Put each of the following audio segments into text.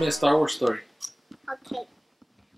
tell me a Star Wars story. Okay.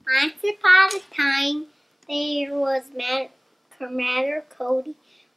Once upon a time, there was Man- Commander Cody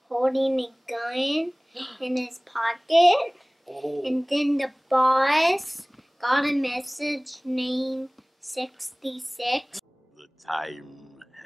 holding a gun in his pocket. Oh. And then the boss got a message named 66. The time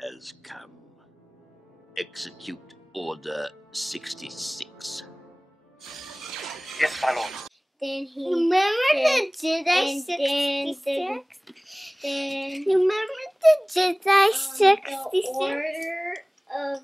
has come. Execute Order 66. Yes, my lord. Then he. Remember then- the Jedi and then, 66? then Remember the Jedi um, 66? the order of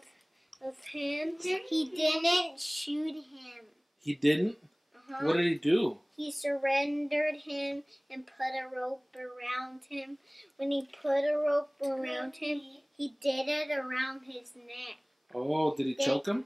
of him, he didn't shoot him. He didn't? Uh-huh. What did he do? He surrendered him and put a rope around him. When he put a rope around him, he did it around his neck. Oh, did he They- choke him?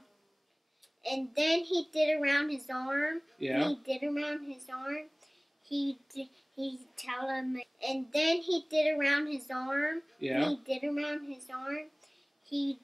And then he did around his arm. Yeah. He did around his arm. He he tell him, and then he did around his arm. Yeah. He did around his arm. He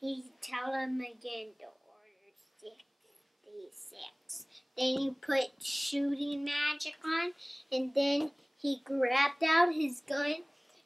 he tell him again to order sixty six. Then he put shooting magic on, and then he grabbed out his gun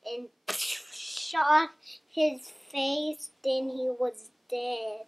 and shot his face. Then he was dead.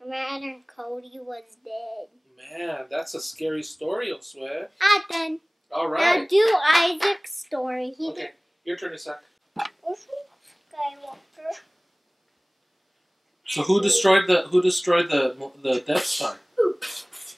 Commander Cody was dead. Man, that's a scary story, I swear. Ah, done. All right. Now do Isaac's story. He Okay, your turn, Isaac. Skywalker. So who destroyed the who destroyed the the Death Star? Luke Skywalker.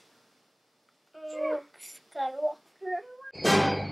Skywalker.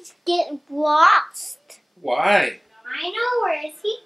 Always getting lost. Why? I know where is he?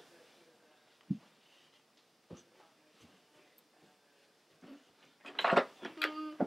Hmm.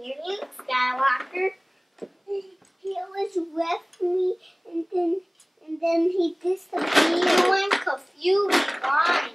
Here, Luke Skywalker. He was with me, and then and then he disappeared. Went confused. Why?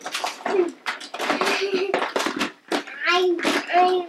I I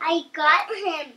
I got him.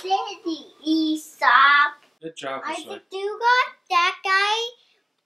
Steady, Aesop. Good job, I Isaac. think you got that guy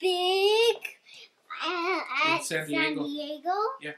big uh, at San Diego. Diego. Yeah.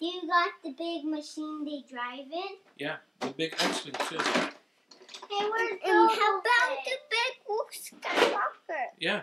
You got the big machine they drive in. Yeah, the big X-wing too. Hey, where's And how about the the big Luke Skywalker? Yeah.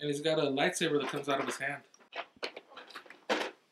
And he's got a lightsaber that comes out of his hand.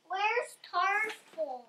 Where's Tarfful?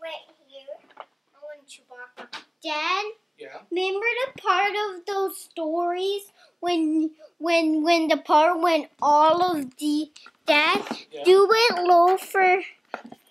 Right here. I want Chewbacca. Dad, Yeah. remember the part of those stories when when when the part when all of the dad Yeah. do it low for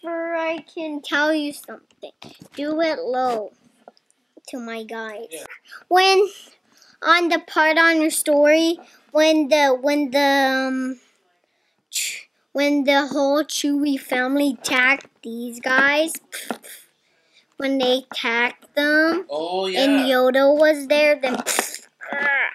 for I can tell you something. Do it low to my guys. Yeah. When on the part on your story when the when the um, when the whole Chewy family attacked these guys when they attacked them Oh yeah. and Yoda was there then ah.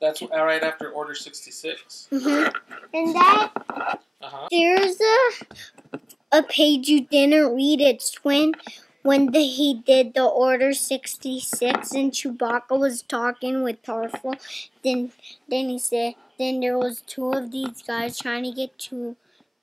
That's all right after Order sixty six. Mhm. and that Uh huh. there's a a page you didn't read. It's when when the, he did the Order sixty six and Chewbacca was talking with Tarfful. Then then he said then there was two of these guys trying to get to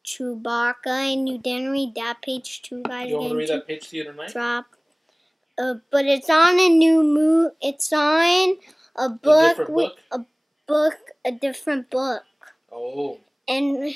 Chewbacca, and you didn't read that page. Two guys You want to read that page to you tonight? drop. Uh, but it's on a new move. It's on a book different with book? a book, a different book. Oh. And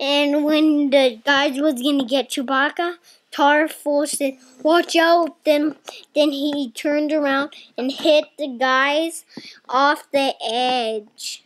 and when the guys was gonna get Chewbacca, Tarfful said, "Watch out!" Then, then he turned around and hit the guys off the edge.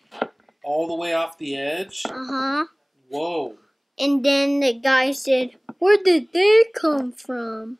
All the way off the edge. Uh huh. Whoa. And then the guy said, "Where did they come from?"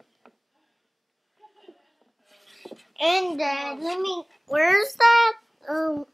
And uh, let me. Where's that? Um.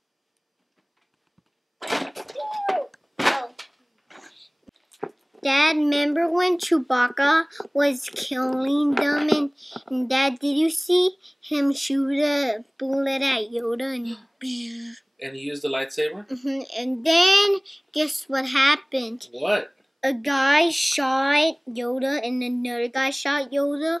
Dad, remember when Chewbacca was killing them and, and Dad, did you see him shoot a bullet at Yoda and And he used the lightsaber. hmm And then guess what happened? What? A guy shot Yoda and another guy shot Yoda.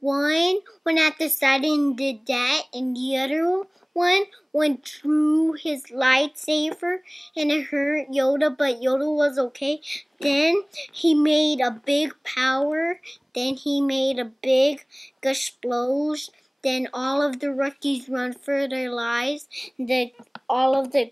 One went at the side and did that, and the other one went through his lightsaber and it hurt Yoda, but Yoda was okay. Then he made a big power. Then he made a big explosion. Then all of the rookies run for their lives. The all of the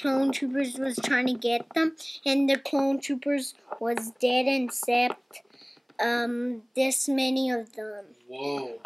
clone troopers was trying to get them, and the clone troopers was dead except um this many of them. Whoa.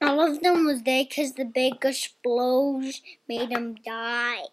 All of them was dead because the big explosion made them die.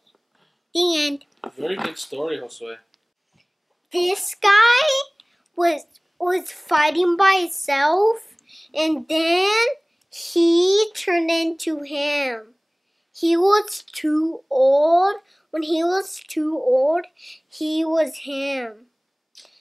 The end. Very good story, Josue. This guy was was fighting by himself, and then he turned into him. He was too old. When he was too old, he was him.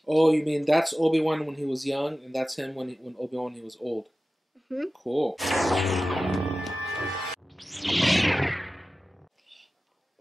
Oh, you mean that's Obi Wan when he was young, and that's him when he, when Obi Wan he was old. Mhm. Cool.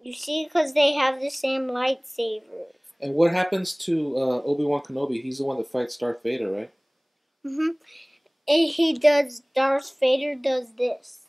You see, because they have the same lightsabers. And what happens to uh, Obi Wan Kenobi? He's the one that fights Darth Vader, right? hmm And he does. Darth Vader does this.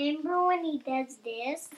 Remember when he does this?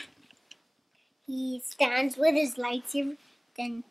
He stands with his lightsaber, then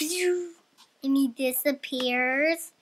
and he disappears.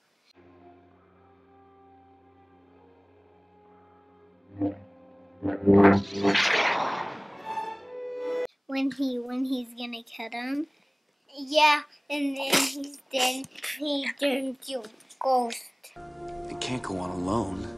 when he when he's gonna cut him. Yeah, and then he's dead. He turns to a ghost. You can't go on alone.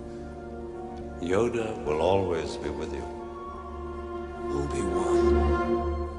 Yoda will always be with you. Obi-Wan.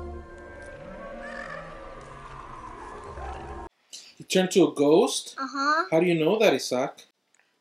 He turned to a ghost. Uh huh. How do you know that, Isaac?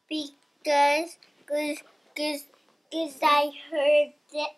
Because, cause, cause, cause I heard that.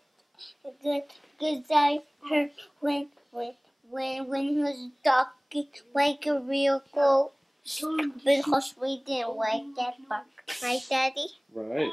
Cause, cause I heard when, when, when, when he was talking like a real ghost. Because we didn't like that part, right, Daddy? Right.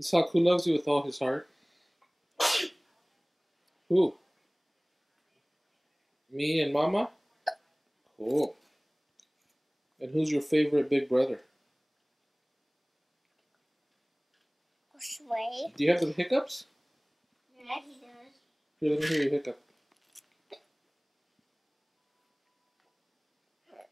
Isaac, who loves you with all his heart? Who? Me and Mama? Cool. And who's your favorite big brother? Sway. Do you have the hiccups? Yeah, he does. Here, let me hear your hiccup.